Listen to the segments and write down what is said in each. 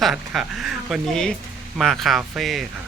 สัตว์ค่ะ วันนี้มาคาเฟ่ค่ะ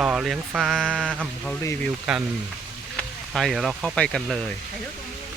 รอเลี้ยงฟาร์มเขารีวิวกัน ไปเดี๋ยวเราเข้าไปกันเลย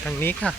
ทางนี้ค่ะ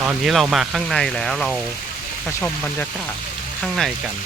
ตอนนี้เรามาข้างในแล้วเรามาชมบรรยากาศข้างในกัน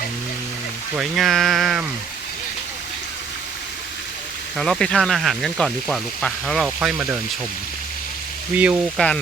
อืมสวยงาม แล้วเราไปทานอาหารกันก่อนดีกว่าลูกปะแล้วเราค่อยมาเดินชมวิวกัน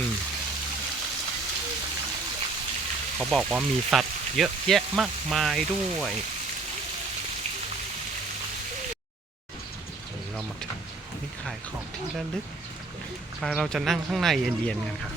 เขาบอกว่ามีสัตว์เยอะแยะมากมายด้วยเดี๋ยวเรามาถึงนี่ขายของที่ระลึกไปเราจะนั่งข้างในเย็นๆกันค่ะ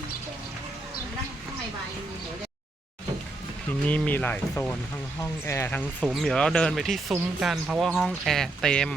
ที่นี่มีหลายโซนทั้งห้องแอร์ทั้งซุ้ม เดี๋ยวเราเดินไปที่ซุ้มกันเพราะว่าห้องแอร์เต็ม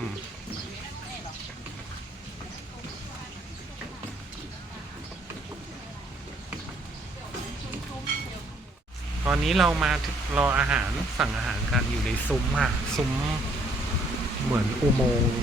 อนนี้เรามาถึงรออาหารสั่งอาหารกันอยู่ในซุ้มค่ะ ซุ้มเหมือนอุโมงค์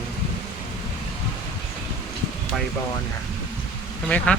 ไฟบอลค่ะใช่ไหมครับ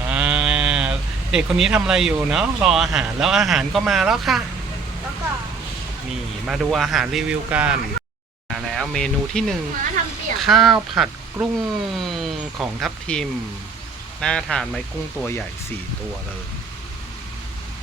อ่าเด็กคนนี้ทำอะไรอยู่เนาะรออาหารแล้วอาหารก็มาแล้วค่ะ แล้วก็นี่มาดูอาหารรีวิวกันมาแล้วเมนูที่หนึ่งม้าทำเปียกข้าวผัดกุ้งของทับทิม น่าทานไหมกุ้งตัวใหญ่สี่ตัวเลย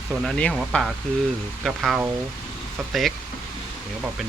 ส่วนอันนี้ของป้าป่าคือกะเพราสเต็กเดี๋ยวบอกเป็น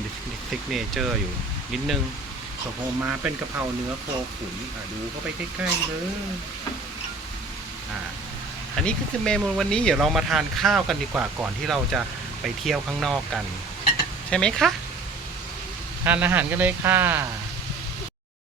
ซิกเนเจอร์อยู่นิดนึงส่วนของมาเป็นกะเพราเนื้อโคขุนอะดูเข้าไปใกล้ๆเลยอ่าอันนี้ก็คือเมนูวันนี้เดี๋ยวเรามาทานข้าวกันดีกว่าก่อนที่เราจะไปเที่ยวข้างนอกกัน ใช่ไหมคะทานอาหารกันเลยค่ะ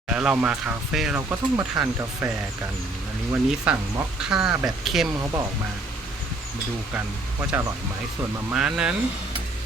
แล้วเรามาคาเฟ่เราก็ต้องมาทานกาแฟกัน อันนี้วันนี้สั่งมอคค่าแบบเข้มเขาบอกมา มาดูกันว่าจะอร่อยไหมส่วนมาม่านั้น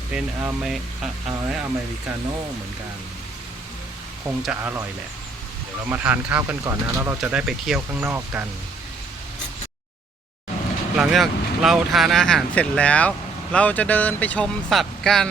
เป็นอเมออะไรอเมริกาโน่เหมือนกัน คงจะอร่อยแหละ เดี๋ยวเรามาทานข้าวกันก่อนนะ แล้วเราจะได้ไปเที่ยวข้างนอกกัน หลังจากเราทานอาหารเสร็จแล้ว เราจะเดินไปชมสัตว์กัน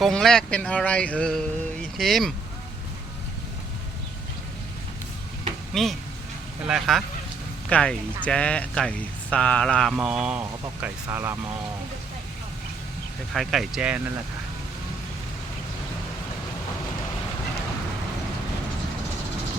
กงแรกเป็นอะไรเอ่ยทีมนี่เป็นอะไรคะ ไก่แจ้ไก่ซารามอเขาบอกไก่ซารามอคล้ายๆไก่แจ้นั่นแหละค่ะ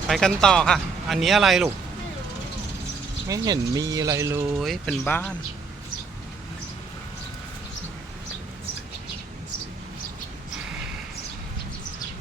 ไปกันต่อค่ะ อันนี้อะไรลูก ไม่เห็นมีอะไรเลย เป็นบ้าน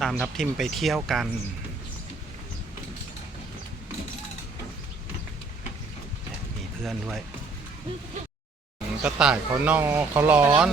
ตามทับทิมไปเที่ยวกัน มีเพื่อนด้วยกระต่ายเขานอเขาร้อน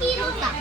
พี่รู้จัก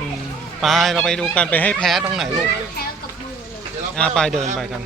อืมไปเราไปดูกันไปให้แพ้ตรงไหนลูกแพ้กับมือเลยอ่าไปเดินไปกัน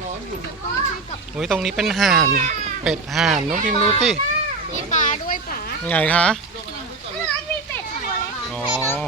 ก็ให้กับอุ้ยตรงนี้เป็นห่านเป็ดห่านน้องพิมดูสิมีปลาด้วยป๋าไงคะมีเป็ดตัวเล็กอ๋อ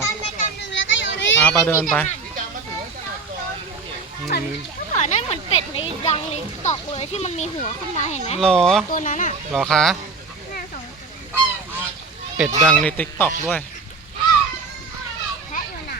อันเล็กอันหนึ่งแล้วก็โยนอ่าไปเดินไป อืเหมือนมขอได้เหมือนเป็ดในดังในตอกเลยที่มันมีหัวขึ้นมาเห็นไหมเหรอตัวนั้นอะเหรอคะแม่สองเป็ดดังในติ๊กต็อกด้วย แพะอยู่ไหน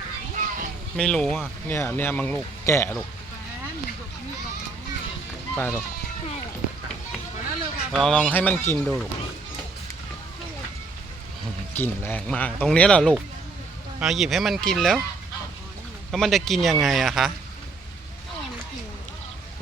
ไม่รู้อะเนี่ยเนี่ยมังลูกแกะลูกไปลูกเราลองให้มันกินดูลูกอืมกลิ่นแรงมาก ตรงนี้เหรอลูกมาหยิบให้มันกินแล้ว แล้วมันจะกินยังไงอะคะแอมกิน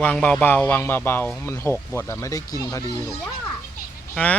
วางเบาๆ วางเบาๆ มันหกหมดอะไม่ได้กินพอดีลูกย่าฮะ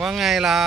ว่าไงเรา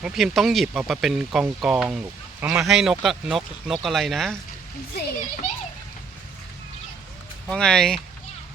น้องพิมพ์ต้องหยิบเอาไปเป็นกองกองๆลูกเอามาให้นกอะนกนกอะไรนะสี่ว่าไง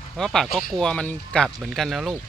เพราะว่าป่าก็กลัวมันกัดเหมือนกันนะลูก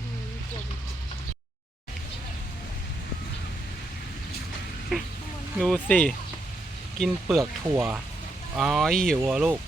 อืมกลัว ดูสิ กินเปลือกถั่ว อ๋อหิวอะลูก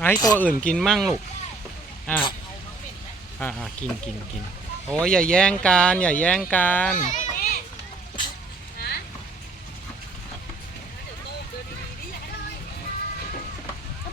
ให้ตัวอื่นกินมั่งลูก อะ อะอะกินกินกิน โอ้ยอย่าแย่งกัน อย่าแย่งกัน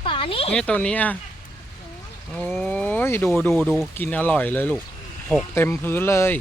ป๋านี่นี่ตัวนี้อะ โอ้ย ดูดูดูกินอร่อยเลยลูก หกเต็มพื้นเลย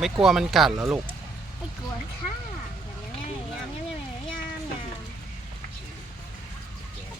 ไม่กลัวมันกัดเหรอลูก ไม่กลัวค่ะปามยามยามยาม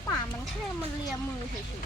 ป่ามันแค่มันเลียมือเฉยๆ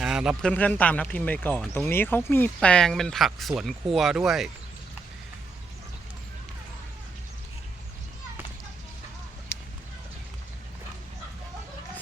อ่าเราเพื่อนๆตามทับทิมไปก่อน ตรงนี้เขามีแปลงเป็นผักสวนครัวด้วย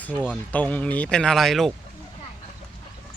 ส่วนตรงนี้เป็นอะไรลูก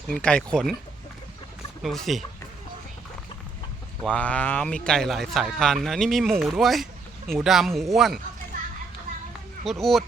เป็นไก่ขน ดูสิ ว้าว มีไก่หลายสายพันธุ์นะนี่มีหมูด้วย หมูดำหมูอ้วนอุดอุด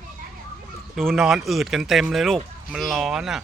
ดูนอนอืดกันเต็มเลยลูก มันร้อนอะ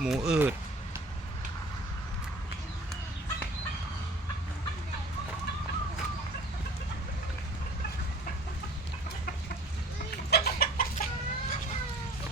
หมูอืด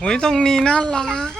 โอ้ยตรงนี้น่ารัก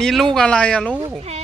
นี่ลูกอะไรอะลูก แพ้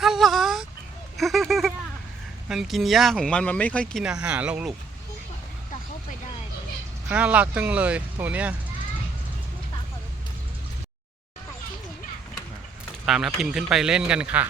น่ารัก มันกินหญ้าของมันมันไม่ค่อยกินอาหารหรอกลูก แต่เข้าไปได้น่ารักจังเลยตัวเนี้ย ตามนะพิมพ์ขึ้นไปเล่นกันค่ะ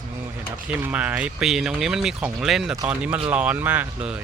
โอ้เห็น ครับทิมไม้ปีนตรงนี้มันมีของเล่นแต่ตอนนี้มันร้อนมากเลย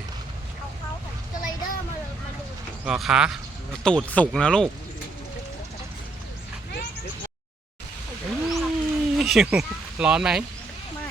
สไลเดอร์มาเลยมาดูเหรอคะตูดสุกนะลูกอื้อร้อนไหมไม่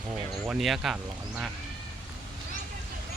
โอ้โหวันนี้อากาศร้อนมาก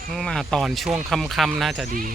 เพิ่งมาตอนช่วงค่ำๆน่าจะดี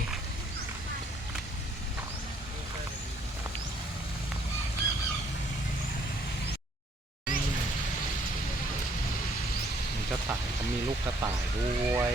กระต่ายเขามีลูกกระต่ายด้วย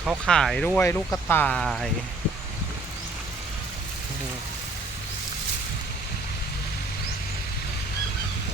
เขาขายด้วยลูกกระต่ายโอ้โห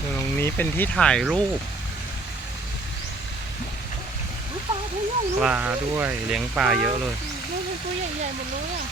ตรงนี้เป็นที่ถ่ายรูปปลาตัวใหญ่ปลาด้วยเลี้ยงปลาเยอะเลยนี่เป็นตัวใหญ่ๆหมดเลยอะ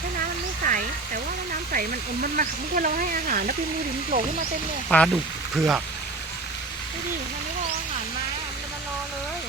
ถ้าน้ำมันไม่ใส แต่ว่าถ้าน้ำใสมันมันมันมันควรเราให้อาหารแล้วพี่มือถึงโผล่ขึ้นมาเต็มเลยปลาดุกเผือก ดูดิมันไม่รออาหารมามันจะมารอเลย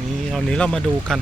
นี่ตอนนี้เรามาดูกัน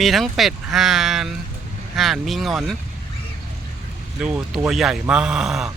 มีทั้งเป็ดห่านห่านมีงอน ดูตัวใหญ่มาก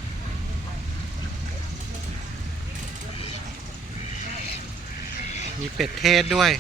มีเป็ดเทศด้วย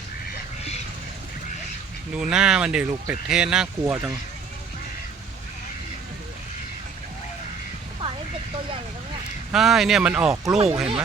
ดูหน้ามันเดี๋ยวลูกเป็ดเทศน่ากลัวจัง ปลาเป็น ตัวใหญ่ตรงเนี้ยใช่เนี่ยมันออกลูกเห็นไหม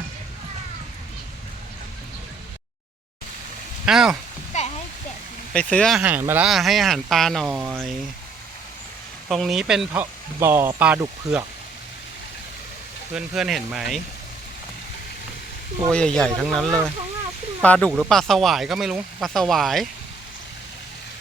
อ้าวแต่ให้แกะไปซื้ออาหารมาแล้วอะให้อาหารปลาหน่อย ตรงนี้เป็นเพาะบ่อปลาดุกเผือก เพื่อนเพื่อนๆเห็นไหม ตัวใหญ่ๆทั้งนั้นเลย ข้างหน้าขึ้นปลาดุกหรือปลาสวายก็ไม่รู้ปลาสวาย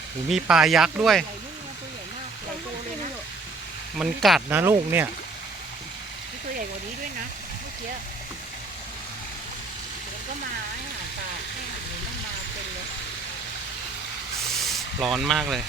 โอ้มีปลายักษ์ด้วย ใหญ่นี่ตัวใหญ่มากหลายตัวเลยนะมันกัดนะลูกเนี่ย ตัวใหญ่กว่านี้ด้วยนะ เมื่อกี้แล้วก็มาให้อาหารปลาให้อาหารนี้ต้องมาเป็นเลยร้อนมากเลย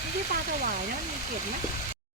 ไม่ใช่ปลาสวายนะมันมีเกล็ดนะ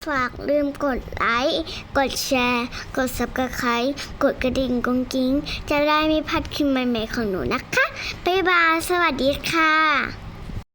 ฝากลืมกดไลค์ กดแชร์ กด subscribe กดกระดิ่งกงกิ้ง จะได้ไม่พลาดคลิปใหม่ๆของหนูนะคะ บ๊ายบาย สวัสดีค่ะ